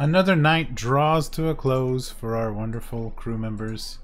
Another night draws to a close for our wonderful crew members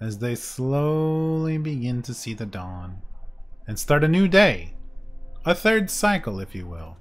as they slowly begin to see the dawn and start a new day. A third cycle, if you will.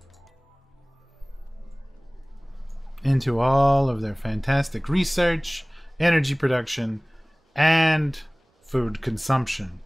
Into all of their fantastic research, energy production, and food consumption.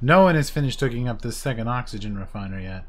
No one has finished hooking up this second oxygen refiner yet,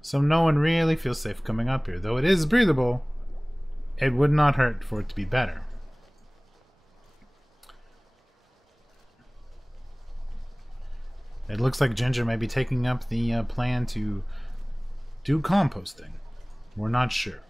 so no one really feels safe coming up here. Though it is breathable, it would not hurt for it to be better. It looks like Ginger may be taking up the uh, plan to do composting. We're not sure.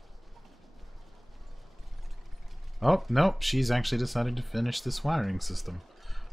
Oh, no, she's actually decided to finish this wiring system.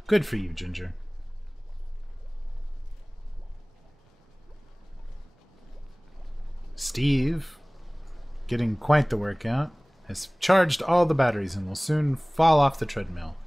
Good for you, Ginger. Steve, getting quite the workout, has charged all the batteries and will soon fall off the treadmill.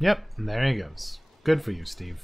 Yep, there he goes. Good for you, Steve.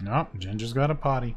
Nope, Ginger's got a potty.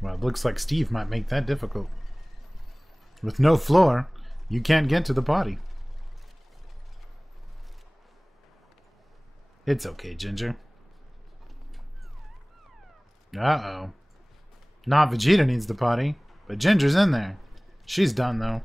Well, it looks like Steve might make that difficult. With no floor, you can't get to the potty. It's okay, Ginger. Uh-oh. Not Vegeta needs the potty, but Ginger's in there. She's done, though.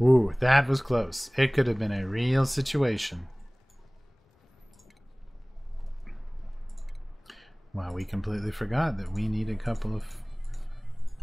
Ooh, that was close. It could have been a real situation. Wow, we completely forgot that we need a couple of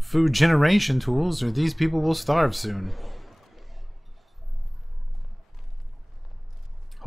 food generation tools or these people will starve soon.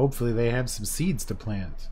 Hopefully they have some seeds to plant.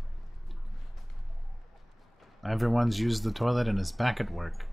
Everyone's used the toilet and is back at work.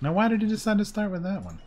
Now why did you decide to start with that one?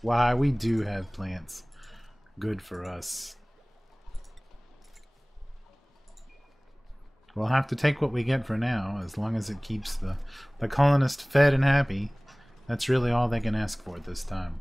Why, we do have plants. Good for us. We'll have to take what we get for now, as long as it keeps the, the colonist fed and happy. That's really all they can ask for at this time.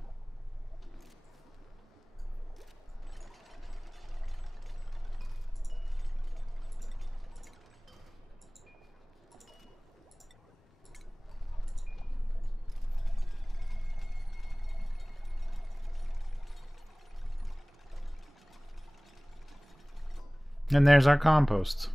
And there's our compost.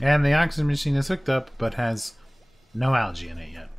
And the oxygen machine is hooked up, but has no algae in it yet.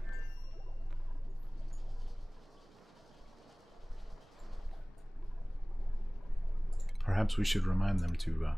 Perhaps we should remind them to uh,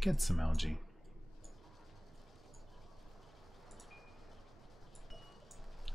get some algae.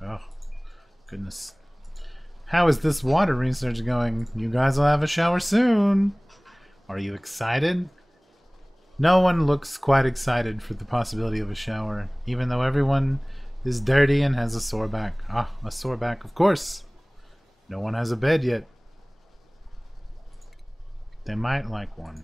Oh, goodness. How is this water research going? You guys will have a shower soon. Are you excited? No one looks quite excited for the possibility of a shower, even though everyone is dirty and has a sore back. Ah, a sore back, of course. No one has a bed yet. They might like one.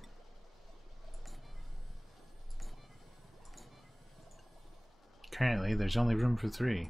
Currently, there's only room for three.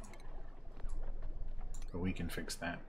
But we can fix that.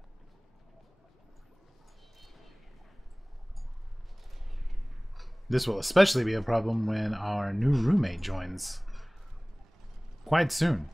This will especially be a problem when our new roommate joins. Quite soon.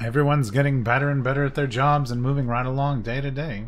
Everyone's getting better and better at their jobs and moving right along day to day.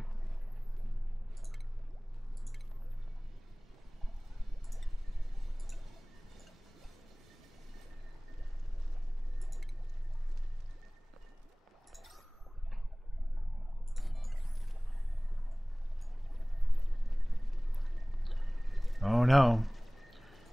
No.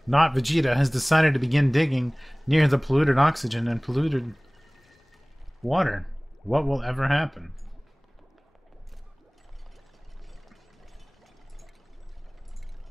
Not Vegeta has decided to begin digging near the polluted oxygen and polluted water. What will ever happen?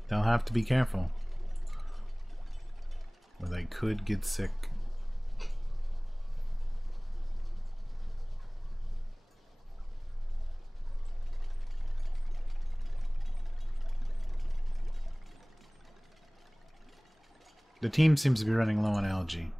They'll have to be careful. Or they could get sick. The team seems to be running low on algae.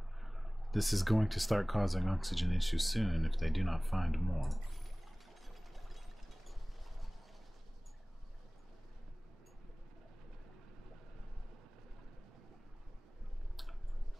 This is going to start causing oxygen issues soon if they do not find more.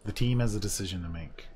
The team has a decision to make.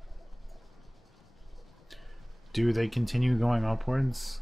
Do they continue going upwards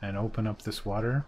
and open up this water?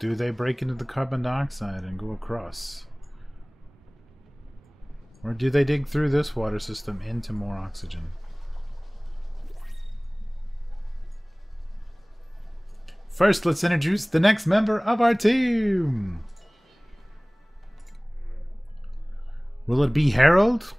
Do they break into the carbon dioxide and go across? Or do they dig through this water system into more oxygen? First, let's introduce the next member of our team. Will it be Harold?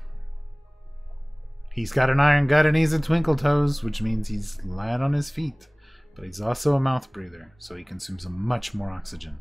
He's got an iron gut and he's a twinkle toes, which means he's light on his feet. But he's also a mouth breather, so he consumes much more oxygen.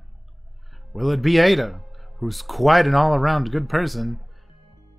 Will it be Ada, who's quite an all-around good person,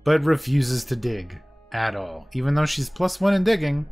but refuses to dig at all. Even though she's plus one in digging,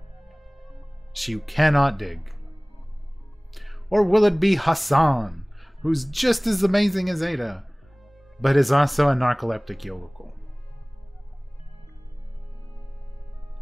she cannot dig. Or will it be Hassan, who's just as amazing as Ada, but is also a narcoleptic yokel?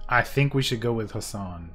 I think we should go with Hassan.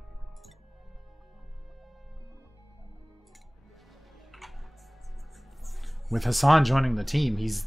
With Hassan joining the team, he's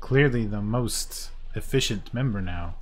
clearly the most efficient member now.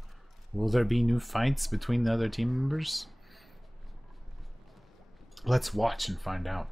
Will there be new fights between the other team members? Let's watch and find out.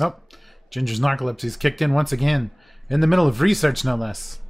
Oh, Ginger's narcolepsy's kicked in once again. In the middle of research, no less.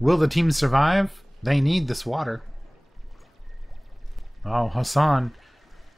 Will the team survive? They need this water. Oh, Hassan,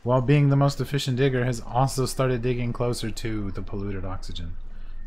while being the most efficient digger, has also started digging closer to the polluted oxygen.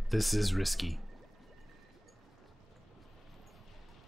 This is risky.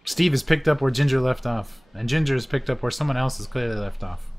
Steve has picked up where Ginger left off, and Ginger has picked up where someone else has clearly left off.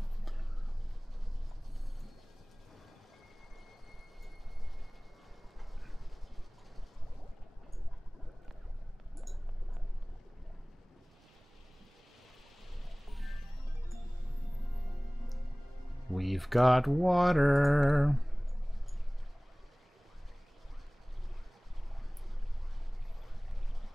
We've got water.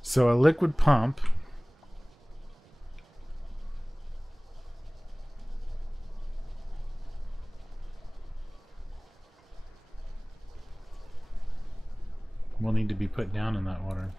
So a liquid pump will need to be put down in that water.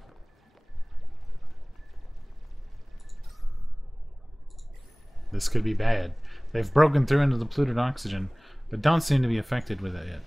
This could be bad. They've broken through into the polluted oxygen, but don't seem to be affected with it yet.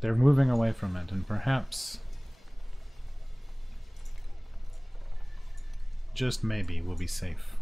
They're moving away from it, and perhaps... Just maybe we'll be safe.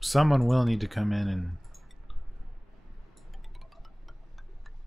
Someone will need to come in and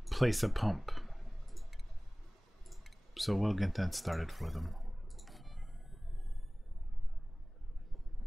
place a pump. So we'll get that started for them.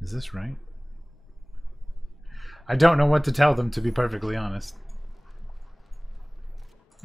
Is this right? I don't know what to tell them, to be perfectly honest.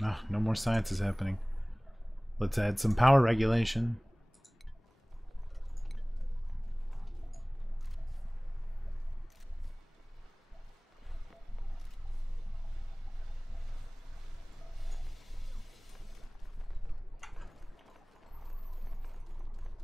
Ah, no more science is happening. Let's add some power regulation.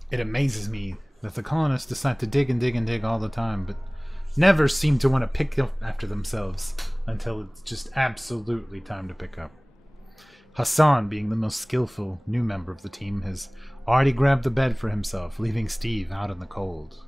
It amazes me that the colonists decide to dig and dig and dig all the time, but never seem to want to pick up after themselves until it's just absolutely time to pick up. Hassan, being the most skillful new member of the team, has already grabbed the bed for himself, leaving Steve out in the cold.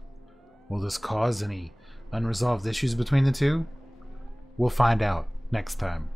Will this cause any unresolved issues between the two? We'll find out next time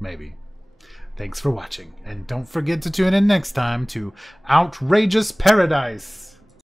Maybe. Thanks for watching, and don't forget to tune in next time to Outrageous Paradise!